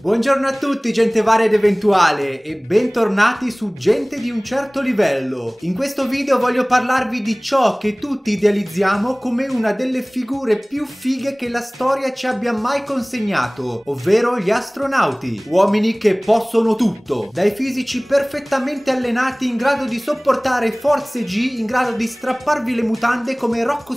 Buongiorno a tutti gente varia ed eventuale e bentornati su Gente di un certo livello. In questo video voglio parlarvi di ciò che tutti idealizziamo come una delle figure più fighe che la storia ci abbia mai consegnato, ovvero gli astronauti, uomini che possono tutto, dai fisici perfettamente allenati in grado di sopportare forze G, in grado di strapparvi le mutande come Rocco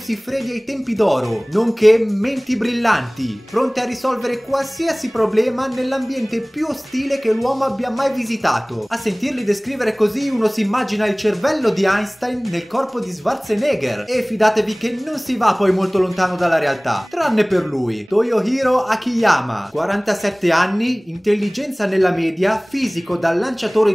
Siffredi ai tempi d'oro, nonché menti brillanti, pronte a risolvere qualsiasi problema nella nell'ambiente più ostile che l'uomo abbia mai visitato. A sentirli descrivere così uno si immagina il cervello di Einstein nel corpo di Schwarzenegger e fidatevi che non si va poi molto lontano dalla realtà, tranne per lui. Toyohiro Akiyama, 47 anni, intelligenza nella media, fisico da lanciatore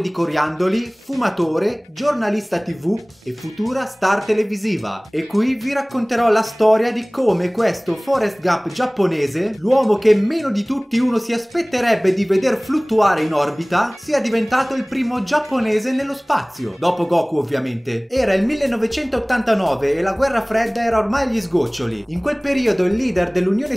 di coriandoli, fumatore, giornalista tv e futura star televisiva. E qui vi racconterò la storia di come questo Forest Gump giapponese, l'uomo che meno di tutti uno si aspetterebbe meriterebbe di veder fluttuare in orbita, sia diventato il primo giapponese nello spazio. Dopo Goku ovviamente. Era il 1989 e la guerra fredda era ormai agli sgoccioli. In quel periodo il leader dell'Unione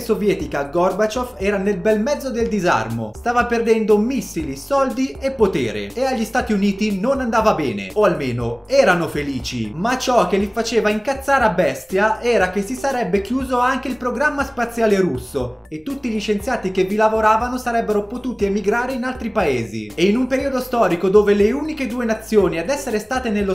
Sovietica, Gorbaciov, era nel bel mezzo del disarmo. Stava perdendo missili, soldi e potere. E agli Stati Uniti non andava bene. O almeno erano felici. Ma ciò che li faceva incazzare a bestia era che si sarebbe chiuso anche il programma spaziale russo e tutti gli scienziati che vi lavoravano sarebbero potuti emigrare in altri paesi. E in un periodo storico dove le uniche due nazioni ad essere state nello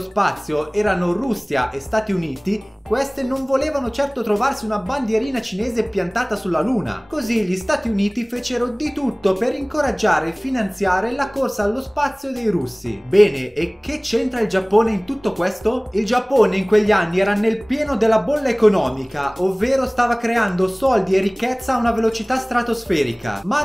spazio erano Russia e Stati Uniti, queste non volevano certo trovarsi una bandierina cinese piantata sulla Luna. Così gli Stati Uniti fecero di tutto per incoraggiare e finanziare la corsa allo spazio dei russi. Bene, e che c'entra il Giappone in tutto questo? Il Giappone in quegli anni era nel pieno della bolla economica, ovvero stava creando soldi e ricchezza a una velocità stratosferica. Ma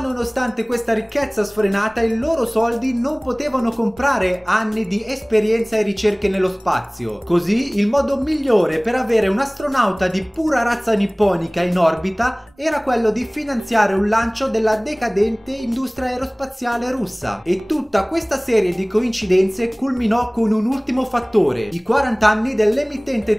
nonostante questa ricchezza sfrenata, i loro soldi non potevano comprare anni di esperienza e ricerche nello spazio. Così il modo migliore per avere avere un astronauta di pura razza nipponica in orbita era quello di finanziare un lancio della decadente industria aerospaziale russa. E tutta questa serie di coincidenze culminò con un ultimo fattore, i 40 anni dell'emittente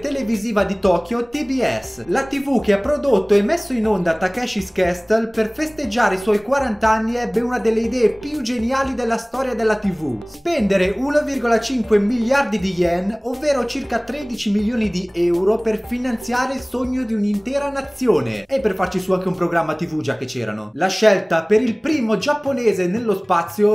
televisiva di Tokyo TBS, la tv che ha prodotto e messo in onda Takeshi's Castle per festeggiare i suoi 40 anni ebbe una delle idee più geniali della storia della tv, spendere 1,5 miliardi di yen, ovvero circa 13 milioni di euro per finanziare il sogno di un'intera nazione e per farci su anche un programma tv già che c'erano. La scelta per il primo giapponese nello spazio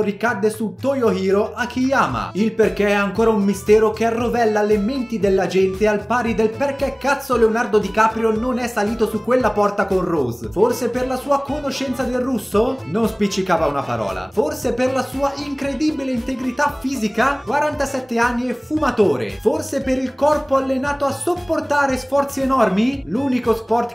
ricadde su Toyohiro Akiyama. Il perché è ancora un mistero che arrovella le menti della gente al pari del perché cazzo Leonardo DiCaprio non è salito su quella porta con Rose. Forse per la sua conoscenza del russo? Non spiccicava una parola. Forse per la sua incredibile integrità fisica? 47 anni e fumatore. Forse per il corpo allenato a sopportare fare sforzi enormi? L'unico sport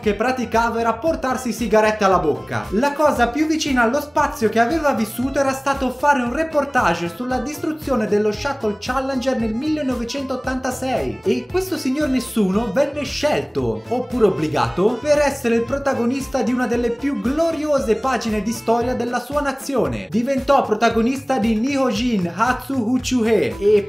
che praticava era portarsi sigarette alla bocca. La cosa più vicina allo spazio che aveva vissuto era stato fare un reportage sulla distruzione dello Shuttle Challenger nel 1986 e questo signor nessuno venne scelto, oppure obbligato, per essere il protagonista di una delle più gloriose pagine di storia della sua nazione. Diventò protagonista di Nihojin Hatsu Uchuhe e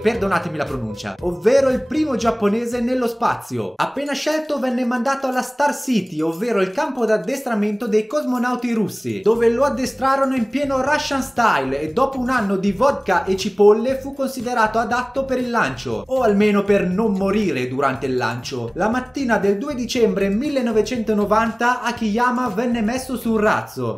perdonatemi la pronuncia, ovvero il primo giapponese nello spazio. Appena scelto venne mandato alla Star City, ovvero il campo d'addestramento dei cosmonauti russi, dove lo addestrarono in pieno Russian style e dopo un anno di vodka e cipolle fu considerato adatto per il lancio, o almeno per non morire durante il lancio. La mattina del 2 dicembre 1990 Akiyama venne messo su un razzo,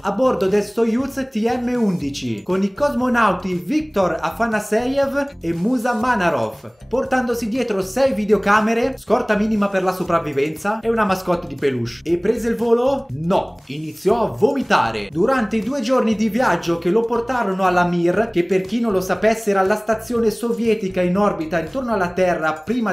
a bordo del Soyuz TM-11, con i cosmonauti Viktor Afanaseyev e Musa Manarov, portandosi dietro 6 videocamere, scorta minima per per la sopravvivenza e una mascotte di peluche. E prese il volo? No, iniziò a vomitare. Durante i due giorni di viaggio che lo portarono alla Mir, che per chi non lo sapesse era la stazione sovietica in orbita intorno alla Terra prima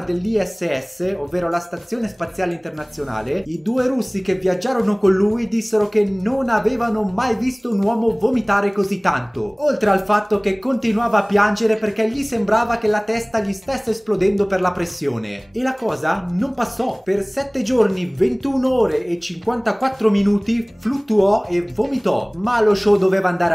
dell'ISS, ovvero la Stazione Spaziale Internazionale, i due russi che viaggiarono con lui dissero che non avevano mai visto un uomo vomitare così tanto, oltre al fatto che continuava a piangere perché gli sembrava che la testa gli stesse esplodendo per la pressione. E la cosa non passava passò. Per 7 giorni, 21 ore e 54 minuti fluttuò e vomitò, ma lo show doveva andare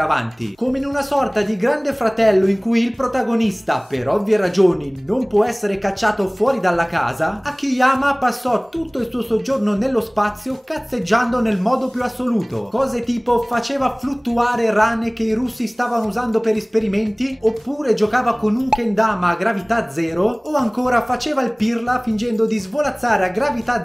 avanti. Come in una sorta di grande fratello in cui il protagonista, per ovvie ragioni, non può essere cacciato fuori dalla casa, Akiyama passò tutto il suo soggiorno nello spazio cazzeggiando nel modo più assoluto. Cose tipo faceva fluttuare rane che i russi stavano usando per esperimenti, oppure giocava con un kendama a gravità zero, o ancora faceva il pirla fingendo di svolazzare a gravità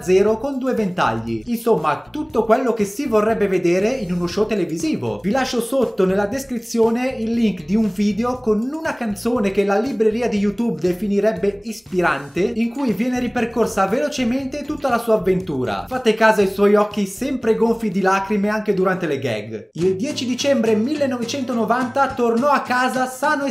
zero con due ventagli. Insomma, tutto quello che si vorrebbe vedere in uno show televisivo. Vi lascio sotto nella descrizione il link di un video con una canzone che la libreria di YouTube definirebbe ispirante, in cui viene ripercorsa velocemente tutta la sua avventura. Fate caso ai suoi occhi sempre gonfi di lacrime anche durante le gag. Il 10 dicembre 1990 tornò a casa sano e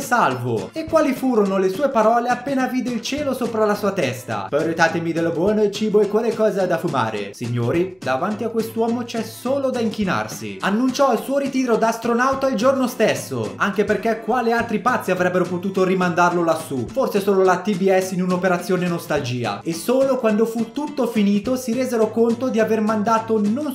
salvo. E quali furono le sue parole appena vide il cielo sopra la sua testa? Portatemi dello buono cibo e qualcosa da fumare. Signori, davanti a quest'uomo c'è solo da inchinarsi. Annunciò il suo ritiro da astronauta il giorno stesso, anche perché quale altri pazzi avrebbero potuto rimandarlo lassù? Forse solo la TBS in un'operazione nostalgia. E solo quando fu tutto finito si resero conto di aver mandato non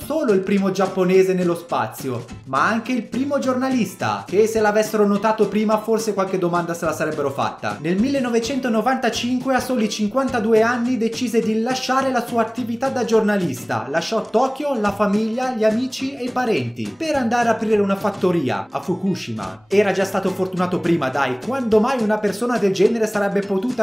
solo il primo giapponese nello spazio, ma anche il primo giornalista, che se l'avessero notato prima forse qualche domanda se la sarebbero fatta. Nel 1995 a soli 52 anni decise di lasciare la sua attività da giornalista, lasciò Tokyo, la famiglia, gli amici e i parenti per andare a aprire una fattoria a Fukushima. Era già stato fortunato prima, dai, quando mai una persona del genere sarebbe potuta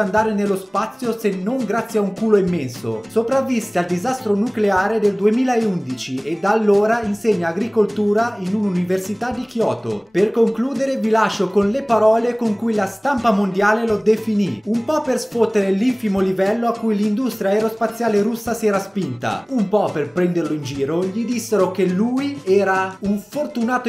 andare nello spazio se non grazie a un culo immenso? Sopravvisse al disastro nucleare del 2011 e da allora insegna agricoltura in un'università di Kyoto. Per concludere vi lascio con le parole con cui la stampa mondiale lo definì, un po' per sfottere l'infimo livello a cui l'industria aerospaziale russa si era spinta, un po' per prenderlo in giro, gli dissero che lui era un fortunato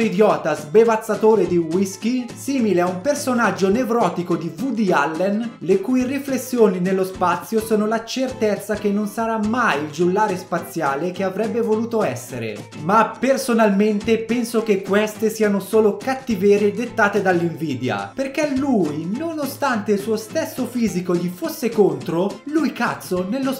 idiota sbevazzatore di whisky, simile a un personaggio nevrotico di Woody Allen, le cui riflessioni nello spazio sono la certezza che non sarà mai il giullare spaziale che avrebbe voluto essere. Ma personalmente penso che queste siano solo cattiverie dettate dall'invidia, perché lui, nonostante il suo stesso fisico gli fosse contro, lui cazzo nello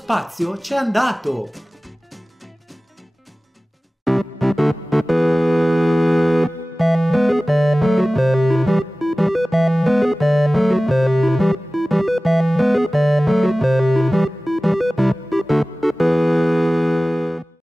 spazio c'è andato.